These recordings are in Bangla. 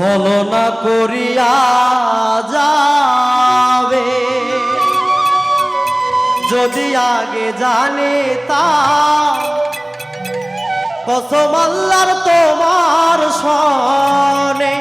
ছলনা করিয়া যাবে। যদি আগে জানে তা, কসম আল্লাহর তোমার সনে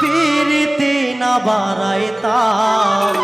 পিরিতি না বাড়াইতাম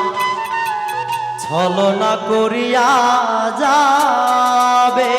ছলনা করিয়া যাবে।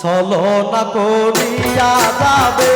ছলনা করিয়া যাবে।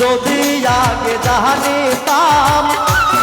যদি আগে জানিতাম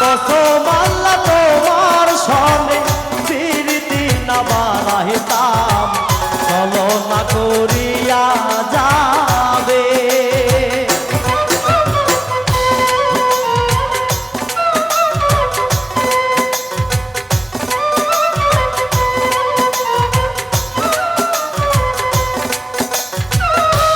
কসম আল্লাহ তোমার সনে পিরিতি না বাড়াইতাম চলো না যাবে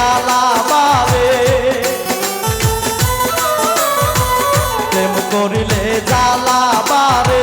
জ্বালা বাড়ে প্রেম করিলে জ্বালা বাড়ে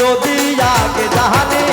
যদি আগে জাহানে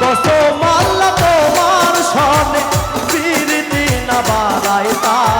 কসম আল্লাহ তোমার সনে প্রীতি না বাড়াইতাম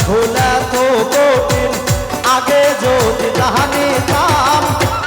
ভুলের তো কঠিন। আগে যদি তাহানি কাম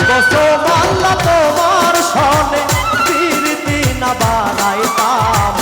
কসম আল্লাহ তোমার সনে প্রীতি না বানাইতাম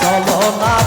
চলো না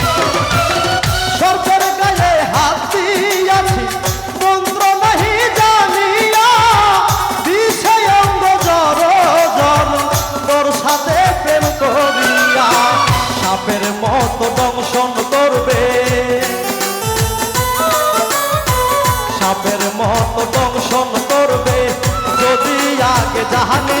জাহানে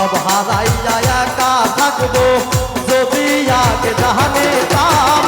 সব হারাই যায় কা থাকব। যদি আজ জাহানে তাম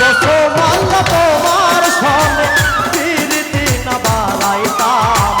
কত মাল্ল তোমার সনে প্রীতি না বাড়াইতাম।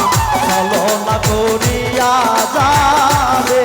চলো না করিয়া যাবে।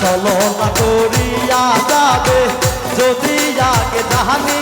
চলো না করিয়া যাবে। যদি আগে জাহানে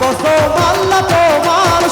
কত মাল্ল তোমার